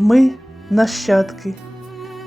Ми нащадки,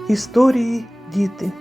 історії діти,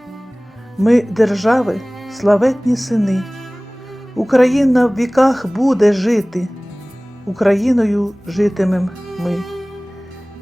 ми держави, славетні сини. Україна в віках буде жити, Україною житимем ми.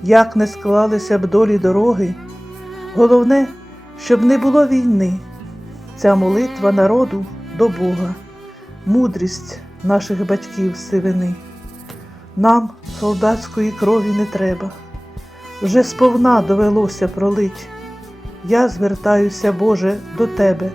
Як не склалися б долі дороги, головне, щоб не було війни. Ця молитва народу до Бога, мудрість наших батьків сивини. Нам солдатської крові не треба, вже сповна довелося пролить. Я звертаюся, Боже, до Тебе,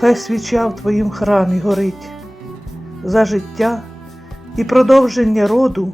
хай свіча в Твоїм храмі горить. За життя і продовження роду,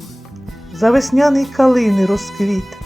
за весняний калини розквіт.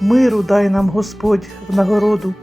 Миру дай нам Господь в нагороду,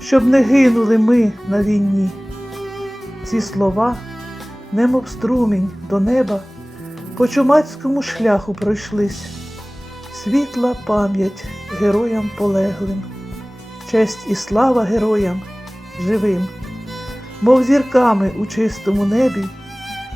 щоб не гинули ми на війні. Ці слова, немов струмінь до неба, по чумацькому шляху пройшлись. Світла пам'ять героям полеглим, честь і слава героям живим, мов зірками у чистому небі,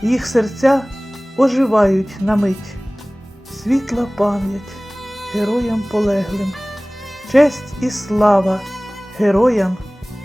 їх серця оживають на мить. Світла пам'ять героям полеглим, честь і слава героям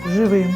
живим.